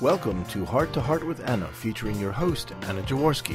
Welcome to Heart to Heart with Anna, featuring your host, Anna Jaworski.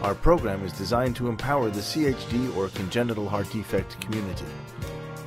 Our program is designed to empower the CHD or congenital heart defect community.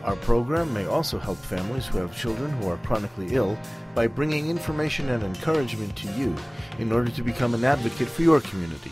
Our program may also help families who have children who are chronically ill by bringing information and encouragement to you in order to become an advocate for your community.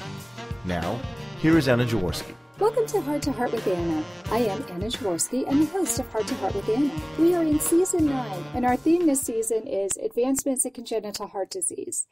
Now, here is Anna Jaworski. Welcome to Heart to Heart with Anna. I am Anna Jaworski and the host of Heart to Heart with Anna. We are in season nine, and our theme this season is Advancements in Congenital Heart Disease.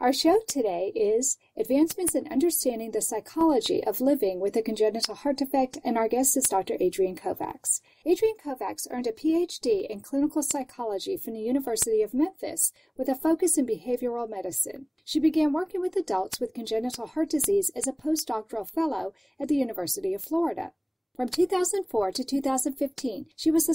Our show today is Advancements in Understanding the Psychology of Living with a Congenital Heart Defect, and our guest is Dr. Adrienne Kovacs. Adrienne Kovacs earned a PhD in clinical psychology from the University of Memphis with a focus in behavioral medicine. She began working with adults with congenital heart disease as a postdoctoral fellow at the University of Florida. From 2004 to 2015, she was a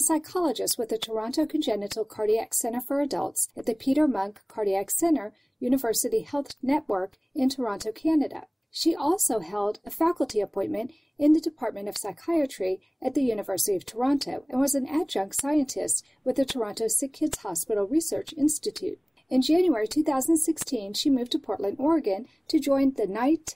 psychologist with the Toronto Congenital Cardiac Center for Adults at the Peter Munk Cardiac Center, University Health Network in Toronto, Canada. She also held a faculty appointment in the Department of Psychiatry at the University of Toronto and was an adjunct scientist with the Toronto Sick Kids Hospital Research Institute. In January 2016, she moved to Portland, Oregon to join the Knight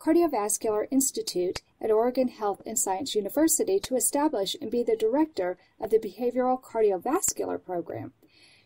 Cardiovascular Institute at Oregon Health and Science University to establish and be the director of the Behavioral Cardiovascular Program.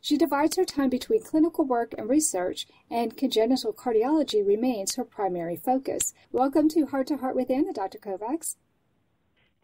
She divides her time between clinical work and research, and congenital cardiology remains her primary focus. Welcome to Heart to Heart with Anna, Dr. Kovacs.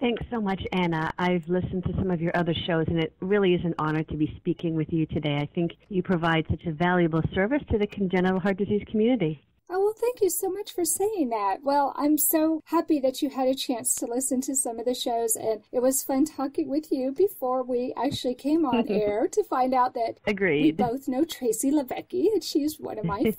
Thanks so much, Anna. I've listened to some of your other shows, and it really is an honor to be speaking with you today. I think you provide such a valuable service to the congenital heart disease community. Oh, well, thank you so much for saying that. Well, I'm so happy that you had a chance to listen to some of the shows, and it was fun talking with you before we actually came on air to find out that Agreed. we both know Tracy Levecki, and she's one of my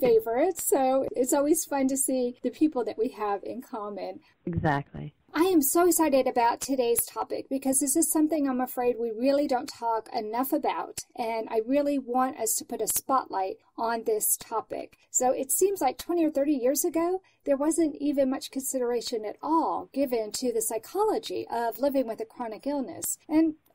favorites. so it's always fun to see the people that we have in common. Exactly. I am so excited about today's topic because this is something I'm afraid we really don't talk enough about. And I really want us to put a spotlight on this topic. So it seems like 20 or 30 years ago, there wasn't even much consideration at all given to the psychology of living with a chronic illness. And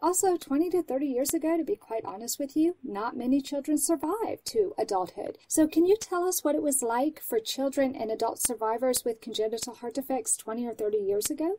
also, 20 to 30 years ago, to be quite honest with you, not many children survived to adulthood. So, can you tell us what it was like for children and adult survivors with congenital heart defects 20 or 30 years ago?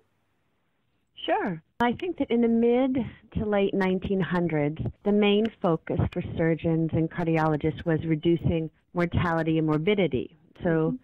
Sure. I think that in the mid to late 1900s, the main focus for surgeons and cardiologists was reducing mortality and morbidity. So, mm-hmm.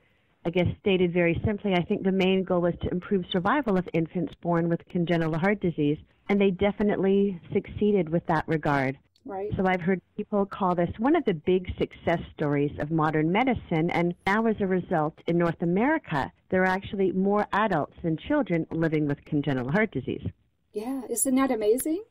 I guess stated very simply, I think the main goal was to improve survival of infants born with congenital heart disease, and they definitely succeeded with that regard. Right. So I've heard people call this one of the big success stories of modern medicine, and now as a result, in North America, there are actually more adults than children living with congenital heart disease. Yeah, isn't that amazing?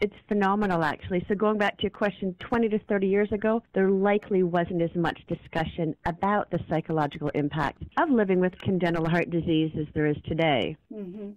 It's phenomenal, actually. So, going back to your question, 20 to 30 years ago, there likely wasn't as much discussion about the psychological impact of living with congenital heart disease as there is today. Mm-hmm.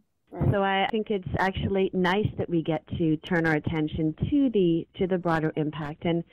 So I think it's actually nice that we get to turn our attention to the to the broader impact and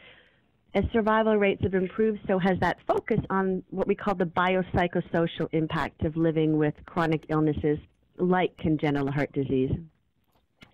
as survival rates have improved, so has that focus on what we call the biopsychosocial impact of living with chronic illnesses like congenital heart disease.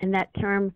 And that term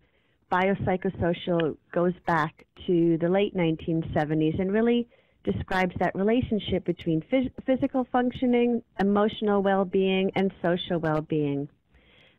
biopsychosocial goes back to the late 1970s and really describes that relationship between phys- physical functioning, emotional well being, and social well being.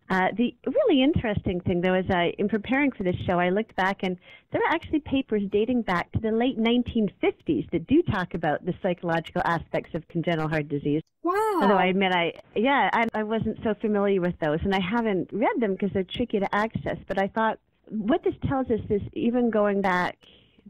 Uh, the really interesting thing, though, is I, in preparing for this show, I looked back and there are actually papers dating back to the late 1950s that do talk about the psychological aspects of congenital heart disease. Wow. Although I admit, I yeah, I, I wasn't so familiar with those, and I haven't read them because they're tricky to access. But I thought what this tells us is even going back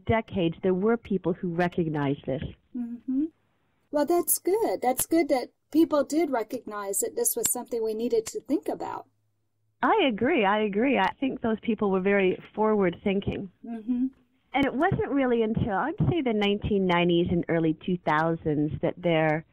decades, there were people who recognized this. Mm-hmm. Well, that's good. That's good that people did recognize that this was something we needed to think about. I agree. I agree. I think those people were very forward thinking. Mm-hmm. And it wasn't really until I'd say the 1990s and early 2000s that there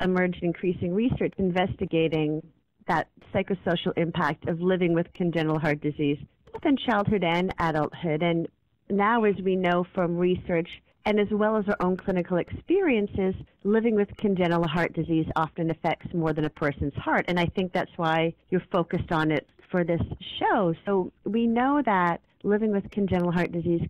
emerged increasing research investigating that psychosocial impact of living with congenital heart disease, both in childhood and adulthood. And now, as we know from research and as well as our own clinical experiences, living with congenital heart disease often affects more than a person's heart. And I think that's why you're focused on it for this show. So we know that living with congenital heart disease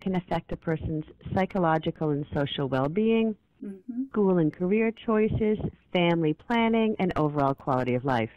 can affect a person's psychological and social well being. mm-hmm. school and career choices, family planning, and overall quality of life.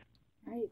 Right.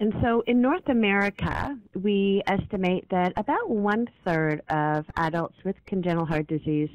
And so in North America, we estimate that about one third of adults with congenital heart disease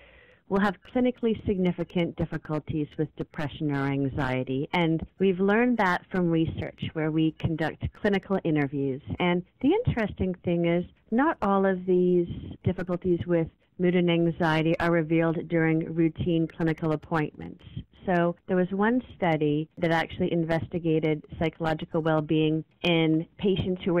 will have clinically significant difficulties with depression or anxiety. And we've learned that from research where we conduct clinical interviews. And the interesting thing is, not all of these difficulties with mood and anxiety are revealed during routine clinical appointments. So there was one study that actually investigated psychological well-being in patients who were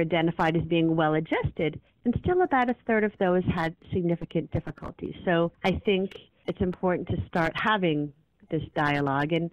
identified as being well-adjusted, and still about a third of those had significant difficulties. So I think it's important to start having this dialogue. And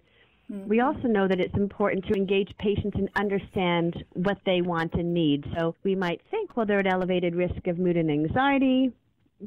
mm-hmm. we also know that it's important to engage patients and understand what they want and need. So we might think, well, they're at elevated risk of mood and anxiety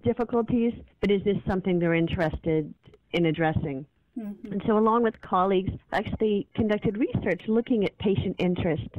difficulties, but is this something they're interested in addressing? Mm-hmm. And so, along with colleagues, actually conducted research looking at patient interest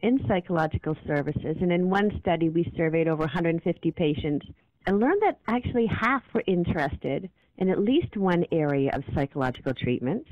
in psychological services. And in one study, we surveyed over 150 patients and learned that actually half were interested in at least one area of psychological treatment,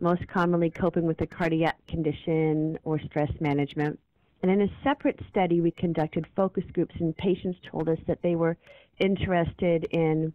most commonly coping with a cardiac condition or stress management. And in a separate study, we conducted focus groups, and patients told us that they were interested in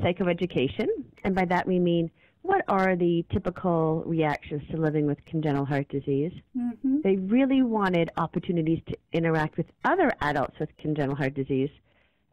psychoeducation. And by that, we mean what are the typical reactions to living with congenital heart disease? Mm-hmm. They really wanted opportunities to interact with other adults with congenital heart disease,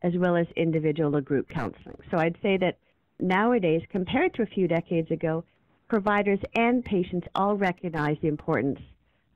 as well as individual or group counseling. So I'd say that nowadays, compared to a few decades ago, providers and patients all recognize the importance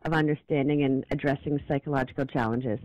of understanding and addressing psychological challenges.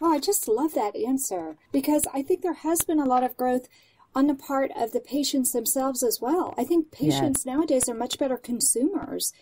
Oh, I just love that answer because I think there has been a lot of growth on the part of the patients themselves as well. I think patients yes. nowadays are much better consumers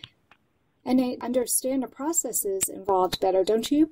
and they understand the processes involved better, don't you?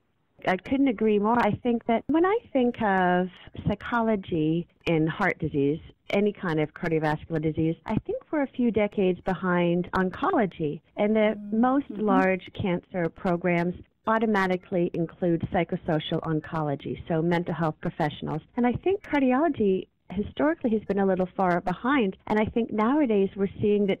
I couldn't agree more. I think that when I think of psychology in heart disease, any kind of cardiovascular disease, I think we're a few decades behind oncology. And the mm-hmm. most large cancer programs automatically include psychosocial oncology, so mental health professionals. And I think cardiology historically has been a little far behind. And I think nowadays we're seeing that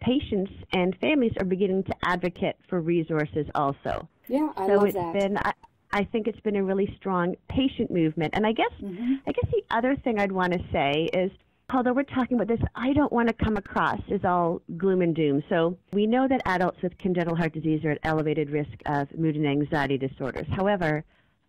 patients and families are beginning to advocate for resources also. Yeah, I so love it's that. Been, I, I think it's been a really strong patient movement. And I guess mm-hmm. I guess the other thing I'd want to say is although we're talking about this, I don't want to come across as all gloom and doom. So we know that adults with congenital heart disease are at elevated risk of mood and anxiety disorders. However,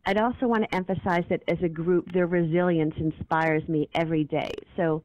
I'd also want to emphasize that as a group, their resilience inspires me every day. So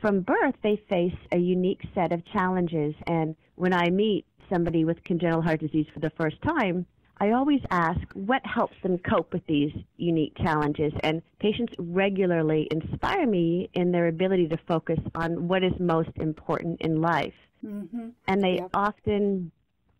from birth, they face a unique set of challenges. And when I meet somebody with congenital heart disease for the first time, I always ask what helps them cope with these unique challenges, and patients regularly inspire me in their ability to focus on what is most important in life. Mm-hmm. And they yep. often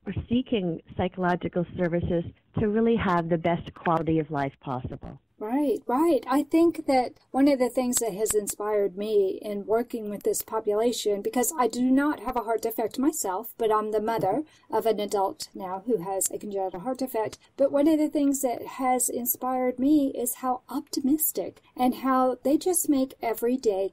are seeking psychological services to really have the best quality of life possible. Right, right. I think that one of the things that has inspired me in working with this population, because I do not have a heart defect myself, but I'm the mother of an adult now who has a congenital heart defect. But one of the things that has inspired me is how optimistic and how they just make every day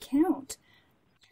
count.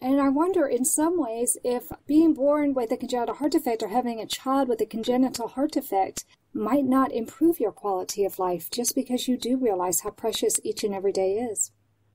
And I wonder in some ways if being born with a congenital heart defect or having a child with a congenital heart defect might not improve your quality of life just because you do realize how precious each and every day is.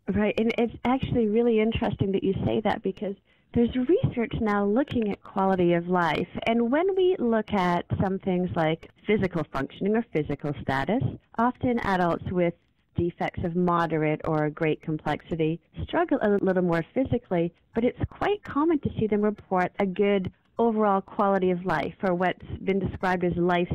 Right. And it's actually really interesting that you say that because there's research now looking at quality of life. And when we look at some things like physical functioning or physical status, often adults with defects of moderate or great complexity struggle a little more physically, but it's quite common to see them report a good overall quality of life or what's been described as life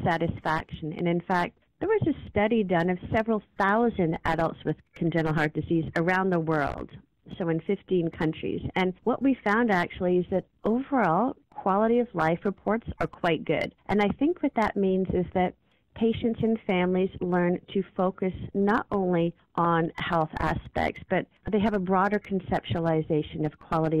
satisfaction. And in fact, there was a study done of several thousand adults with congenital heart disease around the world, so in 15 countries. And what we found actually is that overall quality of life reports are quite good. And I think what that means is that patients and families learn to focus not only on health aspects, but they have a broader conceptualization of quality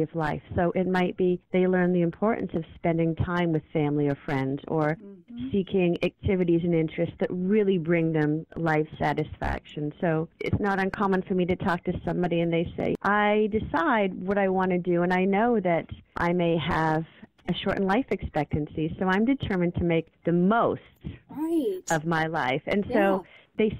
of life. So it might be they learn the importance of spending time with family or friends, or mm-hmm. seeking activities and interests that really bring them life satisfaction. So it's not uncommon for me to talk to somebody and they say, I decide what I want to do, and I know that I may have a shortened life expectancy, so I'm determined to make the most right. of my life. And Yeah. so they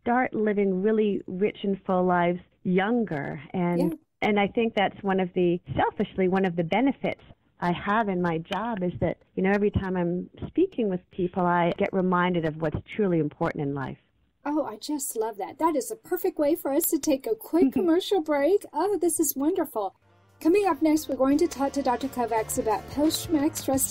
start living really rich and full lives younger and Yeah. and I think that's one of the selfishly one of the benefits I have in my job is that you know every time I'm speaking with people I get reminded of what's truly important in life. Oh, I just love that. That is a perfect way for us to take a quick commercial break. Oh, this is wonderful. Coming up next, we're going to talk to Dr. Kovacs about post traumatic stress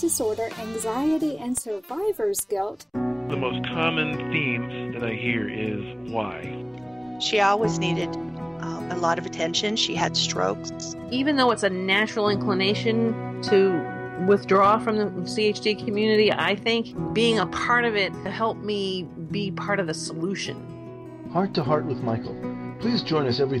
disorder, anxiety, and survivor's guilt. The most common themes that I hear is why. She always needed um, a lot of attention. She had strokes. even though it's a natural inclination to withdraw from the CHD community, I think being a part of it helped me be part of the solution. Heart to Heart with Michael. Please join us every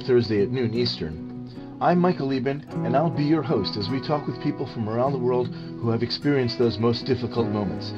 Thursday at noon Eastern. I'm Michael Lieben, and I'll be your host as we talk with people from around the world who have experienced those most difficult moments.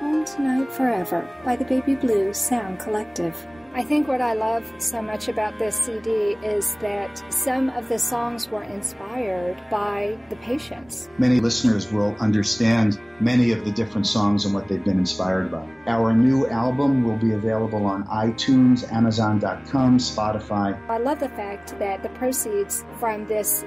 Home Tonight Forever by the Baby Blue Sound Collective. I think what I love so much about this CD is that some of the songs were inspired by the patients. Many listeners will understand many of the different songs and what they've been inspired by. Our new album will be available on iTunes, Amazon.com, Spotify. I love the fact that the proceeds from this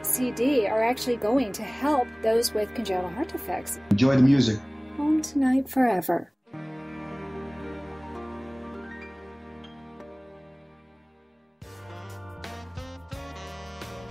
CD are actually going to help those with congenital heart defects. Enjoy the music. Home Tonight Forever.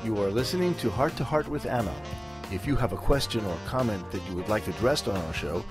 You are listening to Heart to Heart with Anna. If you have a question or comment that you would like addressed on our show,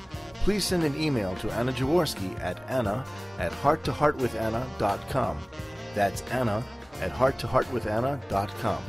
please send an email to Anna Jaworski at anna at hearttoheartwithanna.com. That's Anna at hearttoheartwithanna.com.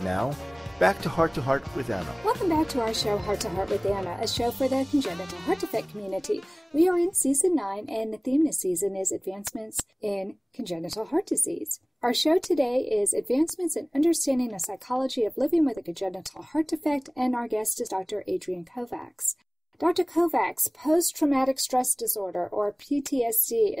Now, back to Heart to Heart with Anna. Welcome back to our show, Heart to Heart with Anna, a show for the congenital heart defect community. We are in season nine, and the theme this season is advancements in congenital heart disease. Our show today is Advancements in Understanding the Psychology of Living with a Congenital Heart Defect, and our guest is Dr. Adrienne Kovacs. Dr. Kovacs, post traumatic stress disorder, or PTSD,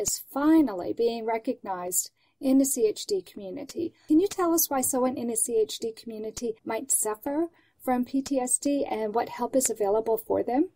is finally being recognized in the CHD community. Can you tell us why someone in the CHD community might suffer from PTSD and what help is available for them?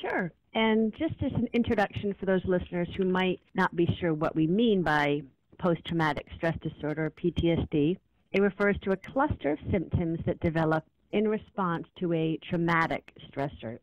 Sure. And just as an introduction for those listeners who might not be sure what we mean by post traumatic stress disorder, or PTSD, it refers to a cluster of symptoms that develop in response to a traumatic stressor.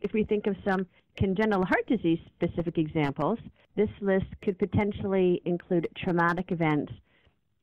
If we think of some congenital heart disease specific examples, this list could potentially include traumatic events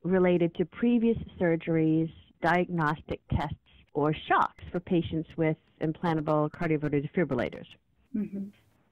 related to previous surgeries, diagnostic tests, or shocks for patients with implantable cardioverter defibrillators. Mm-hmm.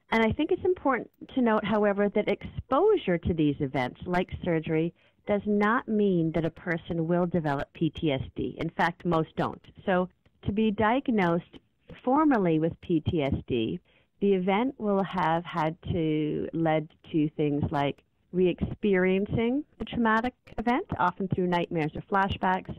And I think it's important to note, however, that exposure to these events, like surgery, does not mean that a person will develop PTSD. In fact, most don't. So, to be diagnosed formally with PTSD, the event will have had to led to things like re-experiencing the traumatic event, often through nightmares or flashbacks,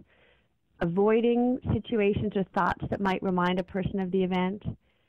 avoiding situations or thoughts that might remind a person of the event,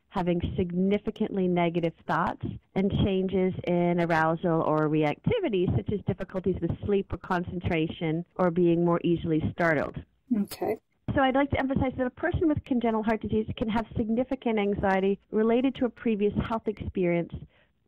having significantly negative thoughts, and changes in arousal or reactivity, such as difficulties with sleep or concentration, or being more easily startled. Okay. So I'd like to emphasize that a person with congenital heart disease can have significant anxiety related to a previous health experience,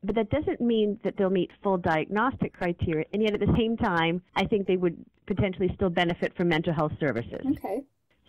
but that doesn't mean that they'll meet full diagnostic criteria. And yet at the same time, I think they would potentially still benefit from mental health services. Okay.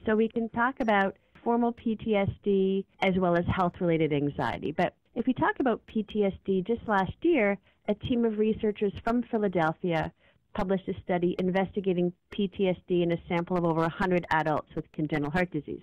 So we can talk about formal PTSD as well as health related anxiety. But if we talk about PTSD, just last year, a team of researchers from Philadelphia published a study investigating PTSD in a sample of over 100 adults with congenital heart disease.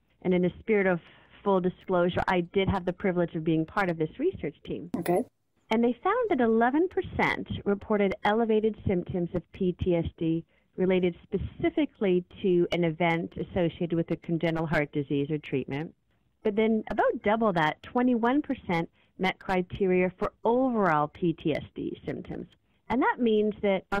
And in the spirit of full disclosure, I did have the privilege of being part of this research team. Okay. And they found that 11% reported elevated symptoms of PTSD related specifically to an event associated with a congenital heart disease or treatment. But then about double that, 21% met criteria for overall PTSD symptoms. And that means that our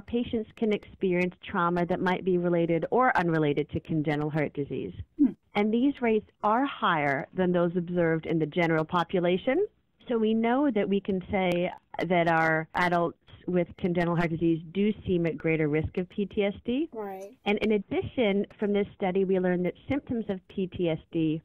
patients can experience trauma that might be related or unrelated to congenital heart disease. Hmm. And these rates are higher than those observed in the general population. So we know that we can say that our adults with congenital heart disease do seem at greater risk of PTSD. Right. And in addition, from this study, we learned that symptoms of PTSD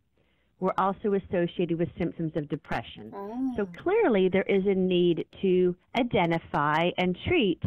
were also associated with symptoms of depression. Ah. So clearly, there is a need to identify and treat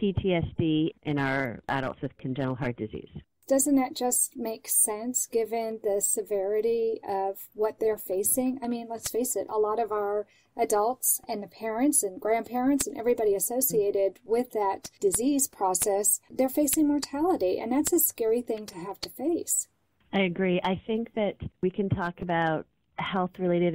PTSD in our adults with congenital heart disease. Doesn't that just make sense given the severity of what they're facing? I mean, let's face it, a lot of our adults and the parents and grandparents and everybody associated with that disease process, they're facing mortality, and that's a scary thing to have to face. I agree. I think that we can talk about health related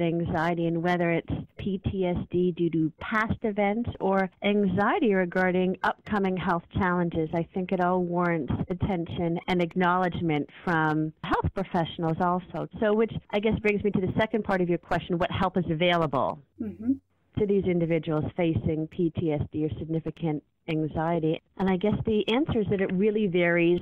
anxiety and whether it's PTSD due to past events or anxiety regarding upcoming health challenges. I think it all warrants attention and acknowledgement from health professionals also. So, which I guess brings me to the second part of your question what help is available? Mm-hmm. To these individuals facing PTSD or significant anxiety? And I guess the answer is that it really varies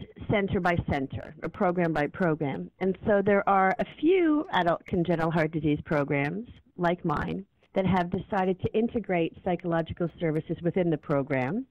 center by center or program by program. And so there are a few adult congenital heart disease programs, like mine, that have decided to integrate psychological services within the program.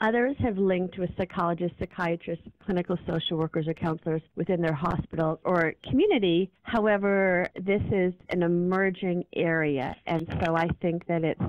Others have linked with psychologists, psychiatrists, clinical social workers, or counselors within their hospital or community. However, this is an emerging area, and so I think that its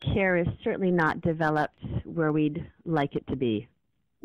care is certainly not developed where we'd like it to be.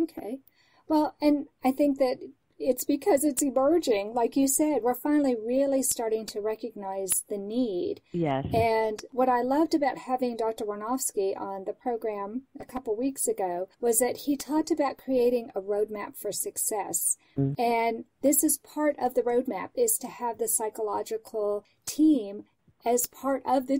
Okay. Well, and I think that it's because it's emerging. Like you said, we're finally really starting to recognize the need. Yes. And what I loved about having Dr. Wernovsky on the program a couple weeks ago was that he talked about creating a roadmap for success. Mm. And this is part of the roadmap is to have the psychological team as part of the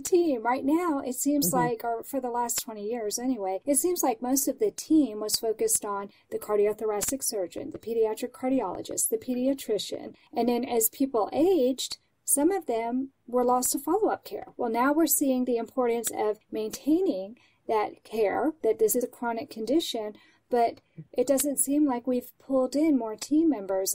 team. Right now, it seems Mm-hmm. like, or for the last 20 years anyway, it seems like most of the team was focused on the cardiothoracic surgeon, the pediatric cardiologist, the pediatrician. And then as people aged, some of them were lost to follow up care. Well, now we're seeing the importance of maintaining that care, that this is a chronic condition, but it doesn't seem like we've pulled in more team members.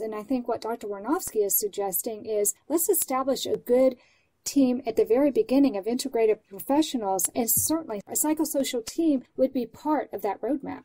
And I think what Dr. Wernovsky is suggesting is let's establish a good team at the very beginning of integrated professionals, and certainly a psychosocial team would be part of that roadmap.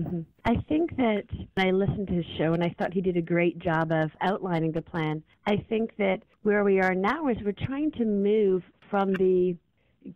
Mm-hmm. I think that I listened to his show and I thought he did a great job of outlining the plan. I think that where we are now is we're trying to move from the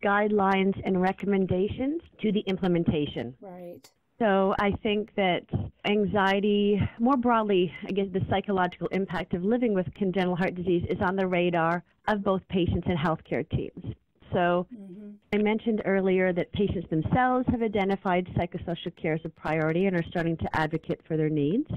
guidelines and recommendations to the implementation. Right. So I think that anxiety, more broadly, I guess the psychological impact of living with congenital heart disease is on the radar of both patients and healthcare teams. So Mm-hmm. I mentioned earlier that patients themselves have identified psychosocial care as a priority and are starting to advocate for their needs.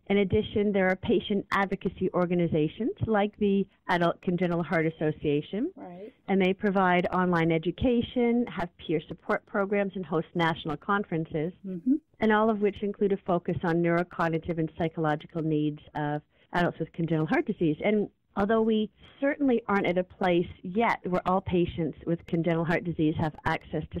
In addition, there are patient advocacy organizations like the Adult Congenital Heart Association, Right. and they provide online education, have peer support programs, and host national conferences, Mm-hmm. and all of which include a focus on neurocognitive and psychological needs of adults with congenital heart disease. And although we certainly aren't at a place yet where all patients with congenital heart disease have access to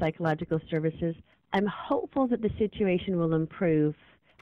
psychological services, I'm hopeful that the situation will improve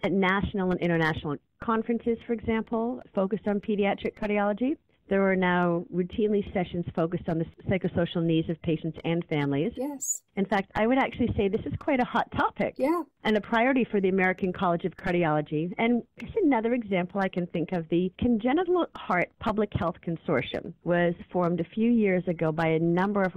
at national and international conferences, for example, focused on pediatric cardiology. There are now routinely sessions focused on the psychosocial needs of patients and families. Yes. In fact, I would actually say this is quite a hot topic Yeah. and a priority for the American College of Cardiology. And here's another example I can think of. The Congenital Heart Public Health Consortium was formed a few years ago by a number of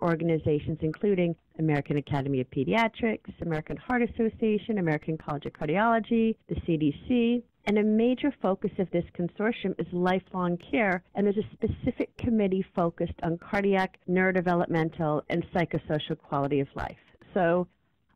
organizations, including American Academy of Pediatrics, American Heart Association, American College of Cardiology, the CDC. And a major focus of this consortium is lifelong care, and there's a specific committee focused on cardiac, neurodevelopmental, and psychosocial quality of life. So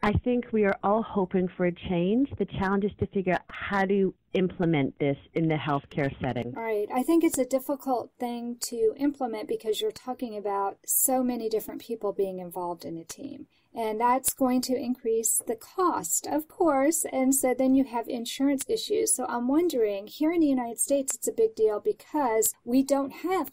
I think we are all hoping for a change. The challenge is to figure out how to implement this in the healthcare setting. Right. I think it's a difficult thing to implement because you're talking about so many different people being involved in a team. And that's going to increase the cost, of course. And so then you have insurance issues. So I'm wondering, here in the United States, it's a big deal because we don't have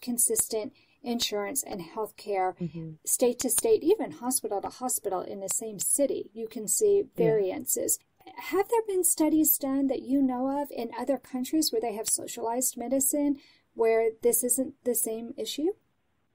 consistent insurance and health care mm-hmm. state to state, even hospital to hospital in the same city. You can see variances. Yeah. Have there been studies done that you know of in other countries where they have socialized medicine where this isn't the same issue?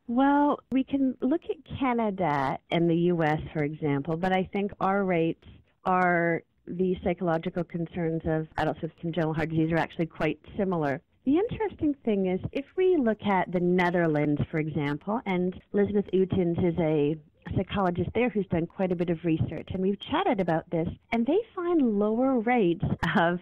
Well, we can look at Canada and the US, for example, but I think our rates are the psychological concerns of adults with congenital heart disease are actually quite similar. The interesting thing is, if we look at the Netherlands, for example, and Elisabeth Utens is a psychologist there who's done quite a bit of research, and we've chatted about this, and they find lower rates of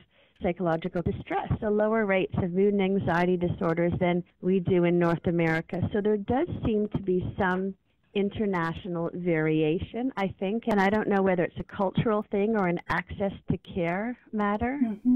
psychological distress, so lower rates of mood and anxiety disorders than we do in North America. So there does seem to be some international variation, I think, and I don't know whether it's a cultural thing or an access to care matter. Mm-hmm.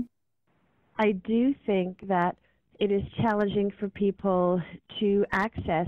I do think that it is challenging for people to access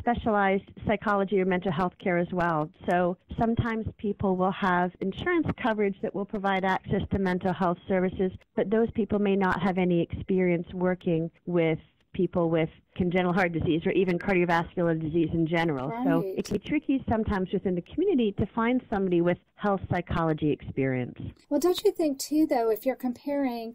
specialized psychology or mental health care as well. So sometimes people will have insurance coverage that will provide access to mental health services, but those people may not have any experience working with people with congenital heart disease or even cardiovascular disease in general. Right. So it can be tricky sometimes within the community to find somebody with health psychology experience. Well, don't you think, too, though, if you're comparing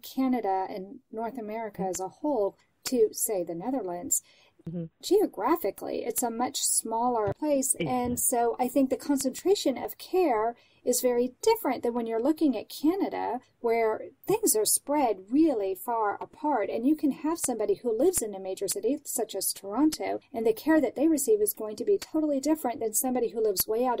Canada and North America as a whole to, say, the Netherlands, Mm-hmm. Geographically, it's a much smaller place. And so I think the concentration of care is very different than when you're looking at Canada, where things are spread really far apart. And you can have somebody who lives in a major city, such as Toronto, and the care that they receive is going to be totally different than somebody who lives way out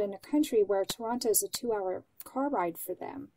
in a country where Toronto is a two hour car ride for them.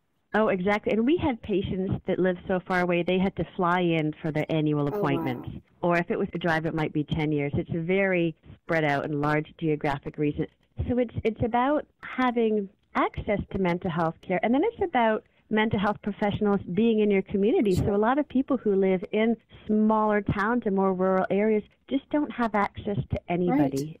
Oh, exactly. And we had patients that lived so far away they had to fly in for their annual appointments. Oh, wow. Or if it was a drive, it might be 10 years. It's a very spread out and large geographic region. So it's it's about having access to mental health care, and then it's about mental health professionals being in your community. So a lot of people who live in smaller towns and more rural areas just don't have access to anybody right.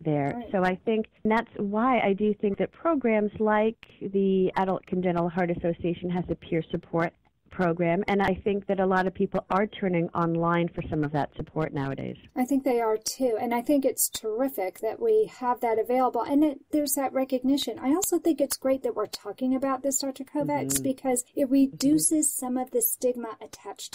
there. Right. So I think that's why I do think that programs like the Adult Congenital Heart Association has a peer support program, and I think that a lot of people are turning online for some of that support nowadays. I think they are too, and I think it's terrific that we have that available, and it, there's that recognition. I also think it's great that we're talking about this, Dr. Kovacs, mm-hmm. because it reduces mm-hmm. some of the stigma attached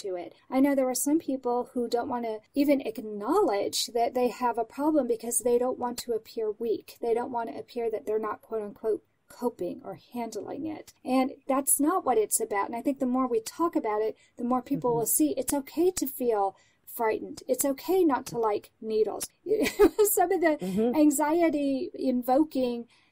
to it. I know there are some people who don't want to even acknowledge that they have a problem because they don't want to appear weak. They don't want to appear that they're not quote unquote coping or handling it. And that's not what it's about. And I think the more we talk about it, the more people mm-hmm. will see it's okay to feel frightened. It's okay not to like needles. Some of the mm-hmm. anxiety invoking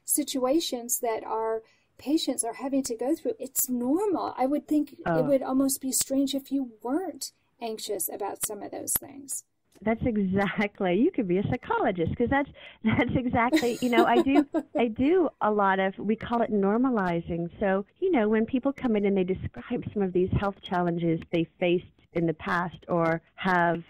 situations that our patients are having to go through, it's normal. I would think it oh. would almost be strange if you weren't anxious about some of those things. That's exactly. You could be a psychologist because that's that's exactly. You know, I do I do a lot of we call it normalizing. So you know, when people come in and they describe some of these health challenges they faced in the past or have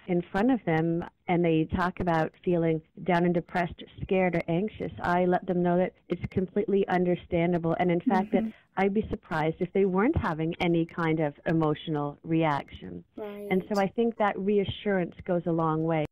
in front of them and they talk about feeling down and depressed scared or anxious, I let them know that it's completely understandable. And in fact, mm-hmm. that I'd be surprised if they weren't having any kind of emotional reaction. Right. And so I think that reassurance goes a long way.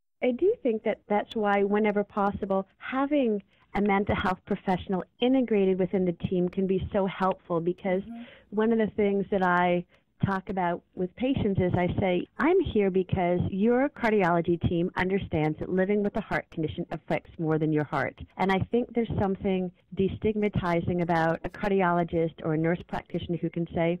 I do think that that's why, whenever possible, having a mental health professional integrated within the team can be so helpful because mm-hmm. one of the things that I talk about with patients is I say, I'm here because your cardiology team understands that living with a heart condition affects more than your heart. And I think there's something destigmatizing about a cardiologist or a nurse practitioner who can say,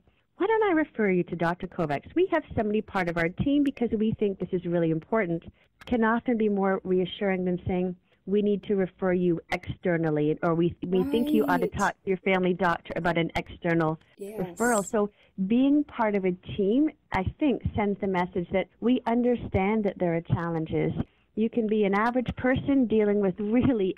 why don't I refer you to Dr. Kovacs? We have somebody part of our team because we think this is really important. Can often be more reassuring than saying, we need to refer you externally, or we we right. think you ought to talk to your family doctor about an external yes. referral. So being part of a team, I think, sends the message that we understand that there are challenges. You can be an average person dealing with really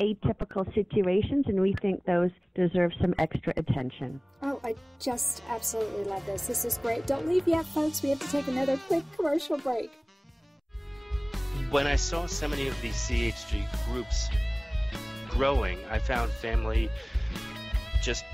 atypical situations, and we think those deserve some extra attention. Oh, I just absolutely love this. This is great. Don't leave yet, folks. We have to take another quick commercial break when I saw so many of these CHD groups growing, I found family just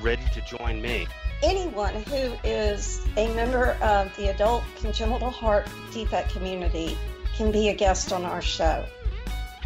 ready to join me. Anyone who is a member of the adult congenital heart defect community can be a guest on our show.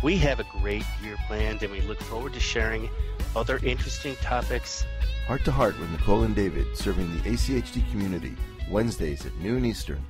We have a great year planned and we look forward to sharing other interesting topics. Heart to Heart with Nicole and David, serving the ACHD community, Wednesdays at noon Eastern.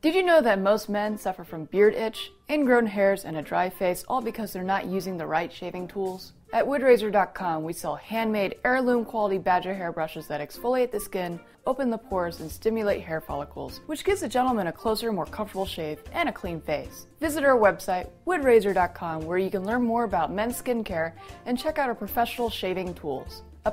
Did you know that most men suffer from beard itch, ingrown hairs, and a dry face all because they're not using the right shaving tools? At woodrazor.com, we sell handmade heirloom quality badger hair brushes that exfoliate the skin, open the pores, and stimulate hair follicles, which gives the gentleman a closer, more comfortable shave and a clean face. Visit our website, woodrazor.com, where you can learn more about men's skincare and check out our professional shaving tools. A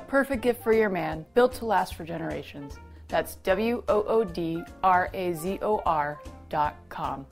perfect gift for your man, built to last for generations. That's W O O D R A Z O R dot com.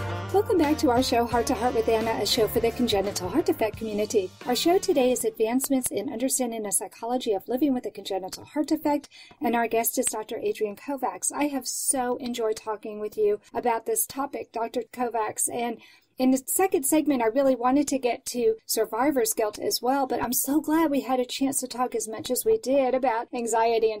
Welcome back to our show, Heart to Heart with Anna, a show for the congenital heart defect community. Our show today is Advancements in Understanding the Psychology of Living with a Congenital Heart Defect, and our guest is Dr. Adrienne Kovacs. I have so enjoyed talking with you about this topic, Dr. Kovacs, and in the second segment, I really wanted to get to survivor's guilt as well, but I'm so glad we had a chance to talk as much as we did about anxiety and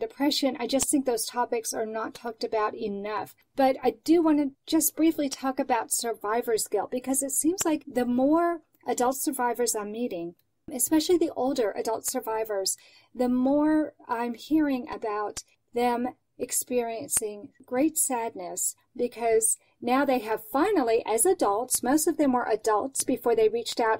depression. I just think those topics are not talked about enough. But I do want to just briefly talk about survivor's guilt because it seems like the more adult survivors I'm meeting, especially the older adult survivors, the more I'm hearing about them experiencing great sadness because now they have finally, as adults, most of them were adults before they reached out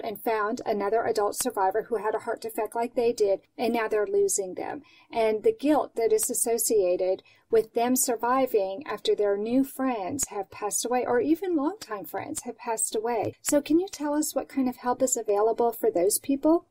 and found another adult survivor who had a heart defect like they did, and now they're losing them. And the guilt that is associated with them surviving after their new friends have passed away, or even longtime friends have passed away. So, can you tell us what kind of help is available for those people?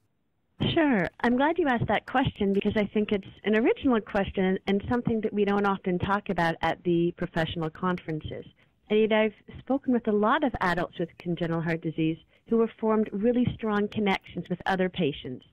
Sure. I'm glad you asked that question because I think it's an original question and something that we don't often talk about at the professional conferences. And yet, I've spoken with a lot of adults with congenital heart disease who have formed really strong connections with other patients.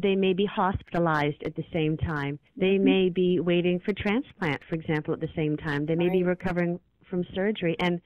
They may be hospitalized at the same time. They mm-hmm. may be waiting for transplant, for example, at the same time. They may right. be recovering from surgery. And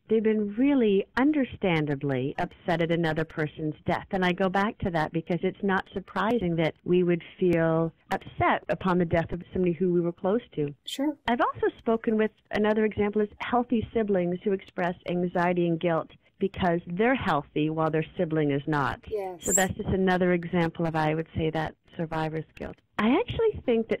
they've been really understandably upset at another person's death. And I go back to that because it's not surprising that we would feel upset upon the death of somebody who we were close to. Sure. I've also spoken with another example is healthy siblings who express anxiety and guilt because they're healthy while their sibling is not. Yes. So that's just another example of I would say that survivor's guilt. I actually think that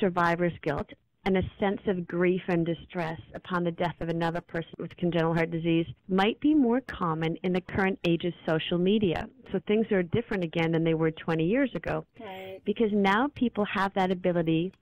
survivor's guilt and a sense of grief and distress upon the death of another person with congenital heart disease might be more common in the current age of social media. So things are different again than they were 20 years ago. Right. Because now people have that ability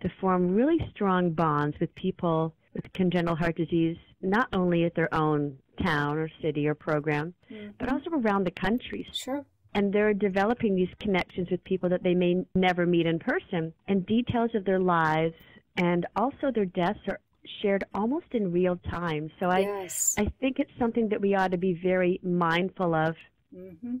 to form really strong bonds with people with congenital heart disease, not only at their own town or city or program, mm-hmm. but also around the country. Sure and they're developing these connections with people that they may never meet in person and details of their lives and also their deaths are shared almost in real time. So yes. I I think it's something that we ought to be very mindful of mm-hmm.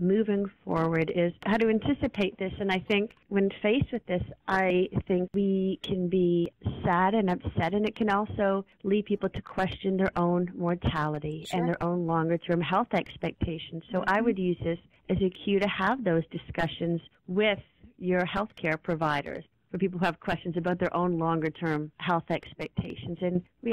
moving forward is how to anticipate this. And I think when faced with this, I think we can be sad and upset, and it can also lead people to question their own mortality sure. and their own longer term health expectations. So mm-hmm. I would use this as a cue to have those discussions with your healthcare providers for people who have questions about their own longer term health expectations. And we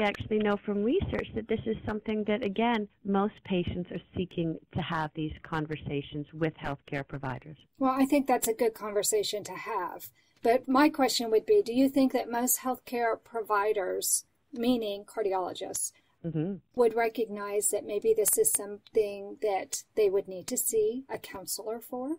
actually know from research that this is something that, again, most patients are seeking to have these conversations with healthcare providers. Well, I think that's a good conversation to have. But my question would be do you think that most healthcare providers, meaning cardiologists, Mm-hmm. would recognize that maybe this is something that they would need to see a counselor for?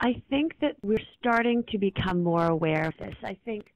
I think that we're starting to become more aware of this. I think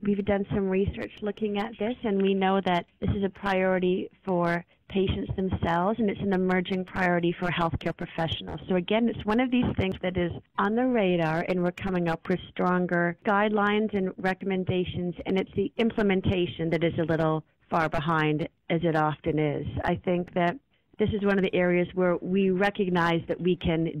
we've done some research looking at this, and we know that this is a priority for patients themselves, and it's an emerging priority for healthcare professionals. So, again, it's one of these things that is on the radar, and we're coming up with stronger guidelines and recommendations, and it's the implementation that is a little far behind, as it often is. I think that this is one of the areas where we recognize that we can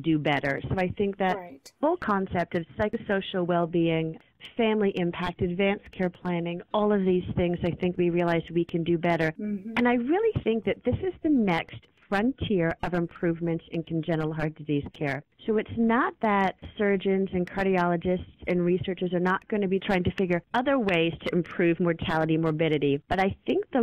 do better. So I think that right. whole concept of psychosocial well-being, family impact, advanced care planning, all of these things, I think we realize we can do better. Mm-hmm. And I really think that this is the next frontier of improvements in congenital heart disease care. So it's not that surgeons and cardiologists and researchers are not going to be trying to figure other ways to improve mortality morbidity, but I think the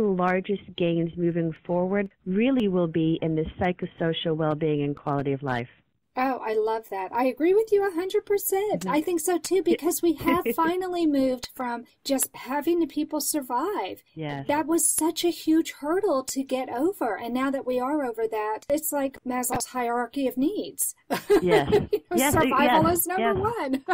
largest gains moving forward really will be in the psychosocial well-being and quality of life. Oh, I love that. I agree with you 100%. percent mm hmm I think so too, because we have finally moved from just having the people survive. Yes. That was such a huge hurdle to get over. And now that we are over that, it's like Maslow's hierarchy of needs. Yes. you know, yes survival yes, is number yes. one.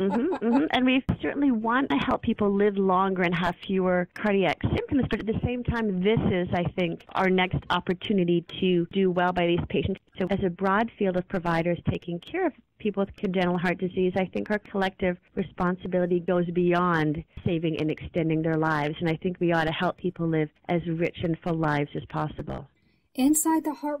mm-hmm, mm-hmm. And we certainly want to help people live longer and have fewer cardiac symptoms. But at the same time, this is, I think, our next opportunity to do well by these patients. So, as a broad field of providers taking care of people with congenital heart disease, I think our collective responsibility goes beyond saving and extending their lives. And I think we ought to help people live as rich and full lives as possible. Inside the heart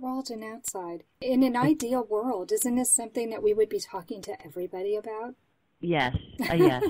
world and outside. In an ideal world, isn't this something that we would be talking to everybody about? Yes, uh, yes.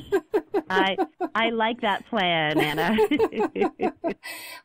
I I like that plan, Anna.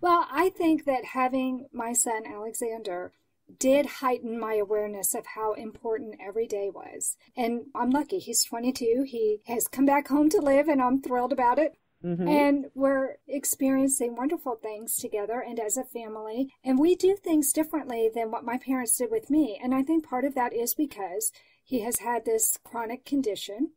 well, I think that having my son Alexander did heighten my awareness of how important every day was. And I'm lucky. He's 22. He has come back home to live, and I'm thrilled about it. Mm-hmm. And we're experiencing wonderful things together and as a family. And we do things differently than what my parents did with me. And I think part of that is because he has had this chronic condition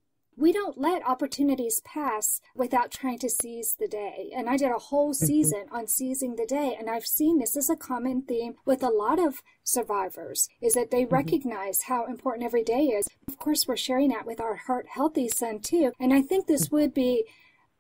we don't let opportunities pass without trying to seize the day. And I did a whole mm-hmm. season on seizing the day. And I've seen this as a common theme with a lot of survivors is that they mm-hmm. recognize how important every day is. Of course, we're sharing that with our heart healthy son too. And I think this mm-hmm. would be,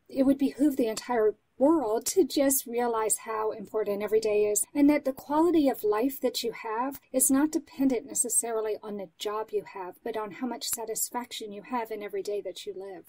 it would behoove the entire world to just realize how important every day is and that the quality of life that you have is not dependent necessarily on the job you have, but on how much satisfaction you have in every day that you live.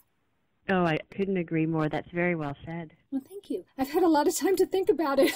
Oh, I couldn't agree more. That's very well said. Well, thank you. I've had a lot of time to think about it.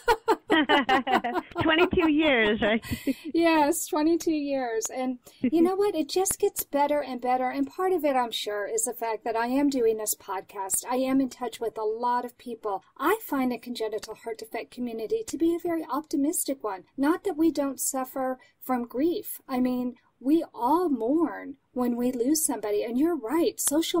22 years, right? yes, 22 years. And you know what? It just gets better and better. And part of it, I'm sure, is the fact that I am doing this podcast. I am in touch with a lot of people. I find the congenital heart defect community to be a very optimistic one. Not that we don't suffer from grief. I mean, we all mourn when we lose somebody. And you're right, social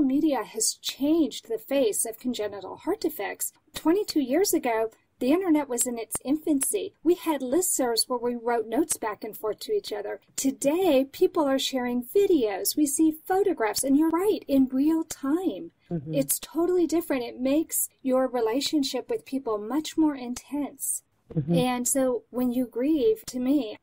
media has changed the face of congenital heart defects. 22 years ago, the internet was in its infancy. We had listservs where we wrote notes back and forth to each other. Today, people are sharing videos. We see photographs, and you're right, in real time. Mm-hmm. It's totally different. It makes your relationship with people much more intense. Mm-hmm. And so when you grieve, to me,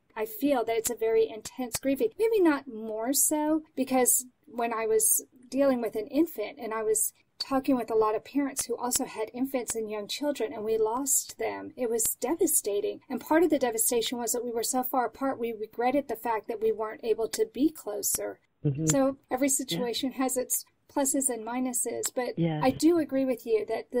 I feel that it's a very intense grieving. Maybe not more so because when I was dealing with an infant and I was talking with a lot of parents who also had infants and young children and we lost them. It was devastating. And part of the devastation was that we were so far apart, we regretted the fact that we weren't able to be closer. Mm-hmm. So every situation yeah. has its pluses and minuses, but yes. I do agree with you that the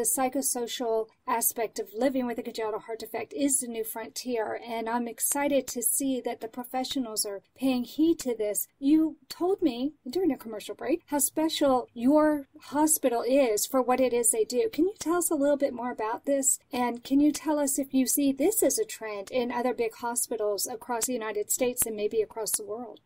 psychosocial aspect of living with a congenital heart defect is the new frontier, and I'm excited to see that the professionals are paying heed to this. You told me during a commercial break how special your hospital is for what it is they do. Can you tell us a little bit more about this? And can you tell us if you see this as a trend in other big hospitals across the United States and maybe across the world?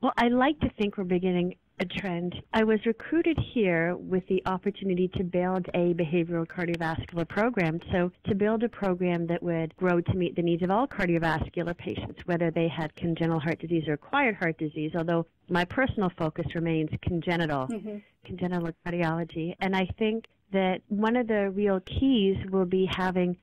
Well, I like to think we're beginning a trend. I was recruited here with the opportunity to build a behavioral cardiovascular program. So to build a program that would grow to meet the needs of all cardiovascular patients, whether they had congenital heart disease or acquired heart disease, although my personal focus remains congenital, mm-hmm. congenital cardiology. And I think that one of the real keys will be having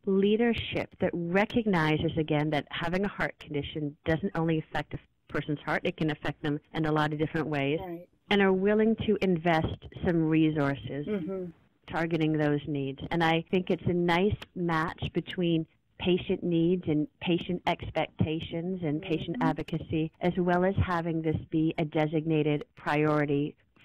leadership that recognizes again that having a heart condition doesn't only affect a person's heart, it can affect them in a lot of different ways. Right and are willing to invest some resources mm-hmm. targeting those needs. And I think it's a nice match between patient needs and patient expectations and patient mm-hmm. advocacy, as well as having this be a designated priority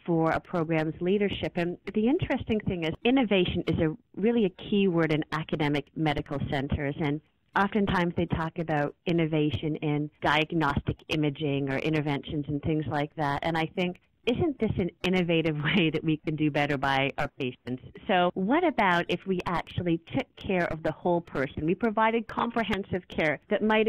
for a program's leadership. And the interesting thing is innovation is a really a key word in academic medical centers and oftentimes they talk about innovation in diagnostic imaging or interventions and things like that. And I think isn't this an innovative way that we can do better by our patients? So, what about if we actually took care of the whole person? We provided comprehensive care that might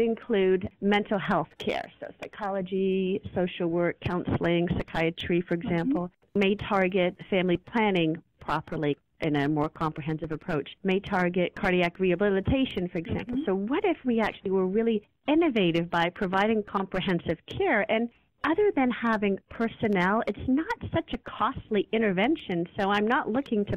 include mental health care, so psychology, social work, counseling, psychiatry, for example, mm-hmm. may target family planning properly in a more comprehensive approach, may target cardiac rehabilitation, for example. Mm-hmm. So, what if we actually were really innovative by providing comprehensive care and other than having personnel, it's not such a costly intervention. So I'm not looking to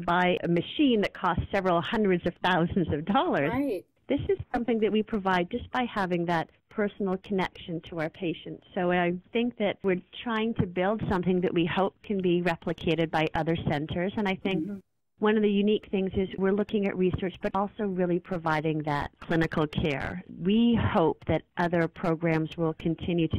buy a machine that costs several hundreds of thousands of dollars. Right. This is something that we provide just by having that personal connection to our patients. So I think that we're trying to build something that we hope can be replicated by other centers. And I think mm-hmm. One of the unique things is we're looking at research, but also really providing that clinical care. We hope that other programs will continue to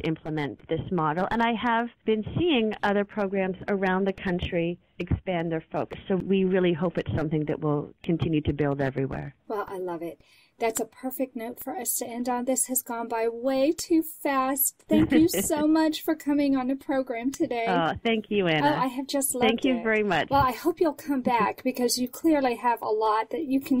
implement this model, and I have been seeing other programs around the country expand their focus. So we really hope it's something that will continue to build everywhere. Well, I love it. That's a perfect note for us to end on. This has gone by way too fast. Thank you so much for coming on the program today. Oh, thank you, Anna. Oh, I have just loved Thank you it. very much. Well, I hope you'll come back because you clearly have a lot that you can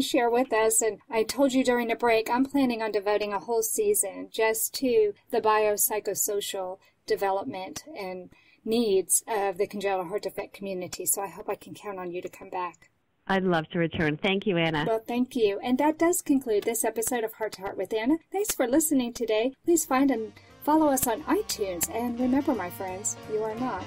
share with us. And I told you during the break, I'm planning on devoting a whole season just to the biopsychosocial development and needs of the congenital heart defect community. So I hope I can count on you to come back. I'd love to return. Thank you, Anna. Well, thank you. And that does conclude this episode of Heart to Heart with Anna. Thanks for listening today. Please find and follow us on iTunes. And remember, my friends, you are not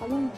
alone.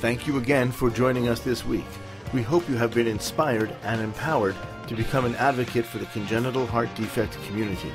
Thank you again for joining us this week. We hope you have been inspired and empowered to become an advocate for the congenital heart defect community.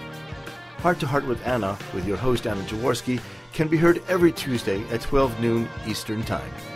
Heart to Heart with Anna, with your host Anna Jaworski, can be heard every Tuesday at 12 noon Eastern Time.